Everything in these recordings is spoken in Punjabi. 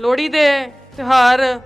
ਲੋਹੜੀ ਦੇ ਤਿਉਹਾਰ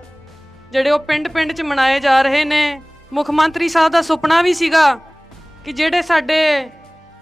ਜਿਹੜੇ ਉਹ ਪਿੰਡ-ਪਿੰਡ 'ਚ ਮਨਾਏ ਜਾ ਰਹੇ ਨੇ। ਮੁੱਖ ਮੰਤਰੀ ਸਾਹਿਬ ਦਾ ਸੁਪਨਾ ਵੀ ਸੀਗਾ ਕਿ ਜਿਹੜੇ ਸਾਡੇ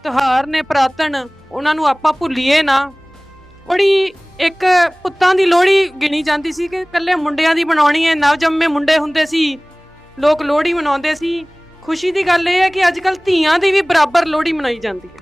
ਤਿਉਹਾਰ ਨੇ ਪ੍ਰਾਤਨ, ਉਹਨਾਂ ਨੂੰ ਆਪਾਂ ਭੁੱਲੀਏ ਨਾ। ਬੜੀ ਇੱਕ ਪੁੱਤਾਂ ਦੀ ਲੋਹੜੀ ਗਿਣੀ ਜਾਂਦੀ ਸੀ ਕਿ ਇਕੱਲੇ ਮੁੰਡਿਆਂ ਦੀ ਬਣਾਉਣੀ ਹੈ, ਨਵਜੰਮੇ ਮੁੰਡੇ ਹੁੰਦੇ ਸੀ, ਲੋਕ ਲੋਹੜੀ ਮਨਾਉਂਦੇ ਸੀ। ਖੁਸ਼ੀ ਦੀ ਗੱਲ ਇਹ ਹੈ ਕਿ ਅੱਜ ਕੱਲ ਧੀਆਂ ਦੀ ਵੀ ਬਰਾਬਰ ਲੋਹੜੀ ਮਨਾਈ ਜਾਂਦੀ ਹੈ।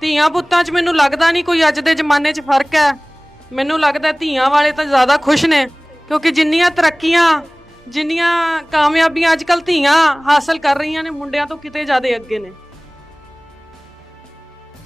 ਧੀਆਂ ਪੁੱਤਾਂ 'ਚ ਮੈਨੂੰ ਲੱਗਦਾ ਨਹੀਂ ਕੋਈ ਅੱਜ ਦੇ ਜ਼ਮਾਨੇ 'ਚ ਫ਼ਰਕ ਹੈ। ਮੈਨੂੰ ਲੱਗਦਾ ਧੀਆਂ ਵਾਲੇ ਤਾਂ ਜ਼ਿਆਦਾ ਖੁਸ਼ ਨੇ, ਕਿਉਂਕਿ ਜਿੰਨੀਆਂ ਤਰੱਕੀਆਂ, ਜਿੰਨੀਆਂ ਕਾਮਯਾਬੀਆਂ ਅੱਜ ਕੱਲ ਧੀਆਂ ਹਾਸਲ ਕਰ ਰਹੀਆਂ ਨੇ, ਮੁੰਡਿਆਂ ਤੋਂ ਕਿਤੇ ਜ਼ਿਆਦਾ ਅੱਗੇ ਨੇ।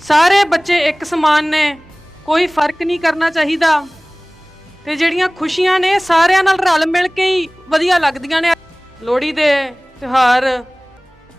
ਸਾਰੇ ਬੱਚੇ ਇੱਕ ਸਮਾਨ ਨੇ, ਕੋਈ ਫ਼ਰਕ ਨਹੀਂ ਕਰਨਾ ਚਾਹੀਦਾ। ਤੇ ਜਿਹੜੀਆਂ ਖੁਸ਼ੀਆਂ ਨੇ, ਸਾਰਿਆਂ ਨਾਲ ਰਲ ਮਿਲ ਕੇ ਹੀ ਵਧੀਆ ਲੱਗਦੀਆਂ ਨੇ। ਲੋਹੜੀ ਦੇ ਤਿਉਹਾਰ,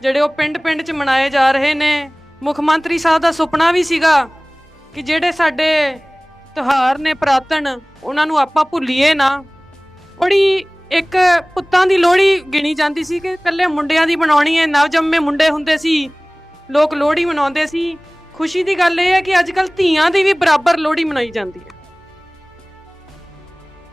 ਜਿਹੜੇ ਉਹ ਪਿੰਡ-ਪਿੰਡ 'ਚ ਮਨਾਏ ਜਾ ਰਹੇ ਨੇ। ਮੁੱਖ ਮੰਤਰੀ ਸਾਹਿਬ ਦਾ ਸੁਪਨਾ ਵੀ ਸੀਗਾ ਕਿ ਜਿਹੜੇ ਸਾਡੇ ਤਿਉਹਾਰ ਨੇ ਪ੍ਰਾਤਨ, ਉਹਨਾਂ ਨੂੰ ਆਪਾਂ ਭੁੱਲੀਏ ਨਾ। ਬੜੀ ਇੱਕ ਪੁੱਤਾਂ ਦੀ ਲੋਹੜੀ ਗਿਣੀ ਜਾਂਦੀ ਸੀ ਕਿ ਇਕੱਲੇ ਮੁੰਡਿਆਂ ਦੀ ਬਣਾਉਣੀ ਹੈ, ਨਵਜੰਮੇ ਮੁੰਡੇ ਹੁੰਦੇ ਸੀ, ਲੋਕ ਲੋਹੜੀ ਮਨਾਉਂਦੇ ਸੀ। ਖੁਸ਼ੀ ਦੀ ਗੱਲ ਇਹ ਹੈ ਕਿ ਅੱਜ ਕੱਲ ਧੀਆਂ ਦੀ ਵੀ ਬਰਾਬਰ ਲੋਹੜੀ ਮਨਾਈ ਜਾਂਦੀ ਹੈ।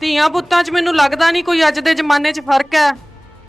ਧੀਆਂ ਪੁੱਤਾਂ 'ਚ ਮੈਨੂੰ ਲੱਗਦਾ ਨਹੀਂ ਕੋਈ ਅੱਜ ਦੇ ਜ਼ਮਾਨੇ 'ਚ ਫ਼ਰਕ ਹੈ।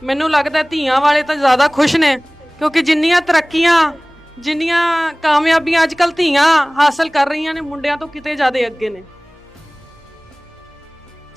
ਮੈਨੂੰ ਲੱਗਦਾ ਧੀਆਂ ਵਾਲੇ ਤਾਂ ਜ਼ਿਆਦਾ ਖੁਸ਼ ਨੇ, ਕਿਉਂਕਿ ਜਿੰਨੀਆਂ ਤਰੱਕੀਆਂ ਜਿੰਨੀਆਂ ਕਾਮਯਾਬੀਆਂ ਅੱਜ ਕੱਲ ਧੀਆਂ ਹਾਸਲ ਕਰ ਰਹੀਆਂ ਨੇ, ਮੁੰਡਿਆਂ ਤੋਂ ਕਿਤੇ ਜ਼ਿਆਦਾ ਅੱਗੇ ਨੇ।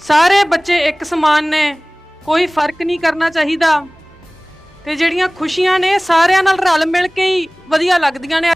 ਸਾਰੇ ਬੱਚੇ ਇੱਕ ਸਮਾਨ ਨੇ, ਕੋਈ ਫ਼ਰਕ ਨਹੀਂ ਕਰਨਾ ਚਾਹੀਦਾ। ਤੇ ਜਿਹੜੀਆਂ ਖੁਸ਼ੀਆਂ ਨੇ, ਸਾਰਿਆਂ ਨਾਲ ਰਲ ਮਿਲ ਕੇ ਹੀ ਵਧੀਆ ਲੱਗਦੀਆਂ ਨੇ।